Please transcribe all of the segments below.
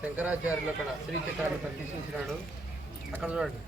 శంకరాచార్యులు అక్కడ శ్రీచక్రాన్ని ప్రతిష్ఠించినాడు అక్కడ చూడండి.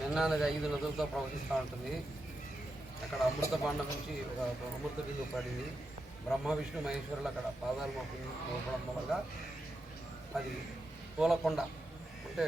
నిన్న ఐదు నదులతో ప్రవహిస్తూ ఉంటుంది. అక్కడ అమృత పాండం నుంచి ఒక అమృత బిందు పడింది. బ్రహ్మ విష్ణు మహేశ్వరులు అక్కడ పాదాలు మోపింది మోపడం వల్ల అది పూలకొండ. అంటే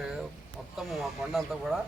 మొత్తం ఆ కొండ అంతా కూడా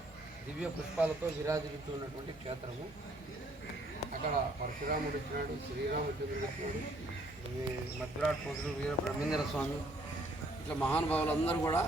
దివ్య పుష్పాలతో విరాజిల్లుతూ ఉన్నటువంటి క్షేత్రము. అక్కడ పరశురాముడు వచ్చినాడు శ్రీరామచంద్రుడు వచ్చినాడు ఈ పోతులు వీర బ్రహ్మేంద్ర స్వామి ఇట్లా మహానుభావులందరూ కూడా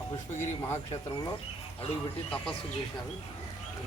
ఆ పుష్పగిరి మహాక్షేత్రంలో అడుగుపెట్టి తపస్సు చేసినారు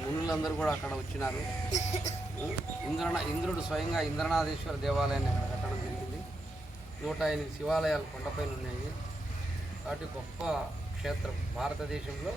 మునులందరూ కూడా అక్కడ వచ్చినారు. ఇంద్రన ఇంద్రుడు స్వయంగా ఇంద్రనాథేశ్వర దేవాలయాన్ని అక్కడ కట్టడం జరిగింది. నూట ఎనిమిది శివాలయాలు కొండపైన ఉన్నాయి. కాబట్టి గొప్ప క్షేత్రం భారతదేశంలో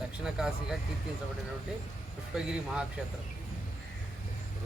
దక్షిణ కాశీగా కీర్తించబడినటువంటి పుష్పగిరి మహాక్షేత్రం.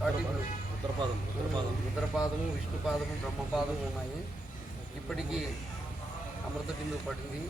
ఉత్తరపాదం ఉత్తరపాదం. విష్ణుపాదము బ్రహ్మపాదము ఉన్నాయి. ఇప్పటికీ అమృత బిందు పడింది.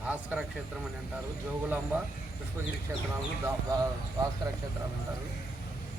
భాస్కర క్షేత్రం అని అంటారు. జోగులాంబ పుష్పగిరి క్షేత్రాలను దా- భా- భాస్కర క్షేత్రాలు అంటారు.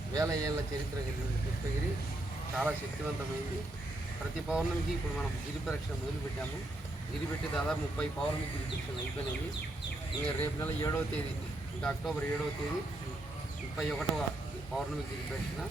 వేల ఏళ్ళ చరిత్ర కలిగిన పుష్పగిరి చాలా శక్తివంతమైంది. ప్రతి పౌర్ణమికి ఇప్పుడు మనం గిరి ప్రదక్షిణ మొదలుపెట్టాము. గిరి పెట్టి దాదాపు ముప్పై పౌర్ణమి గిరి ప్రదక్షిణలు అయిపోయినాయి. ఇంకా రేపు నెల ఏడవ తేదీ ఇంకా అక్టోబర్ ఏడవ తేదీ ముప్పై ఒకటవ పౌర్ణమి గిరి ప్రదక్షిణ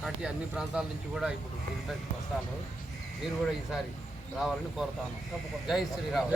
కాబట్టి అన్ని ప్రాంతాల నుంచి కూడా ఇప్పుడు వస్తాను మీరు కూడా ఈసారి రావాలని కోరుతాను. జై శ్రీరామ్.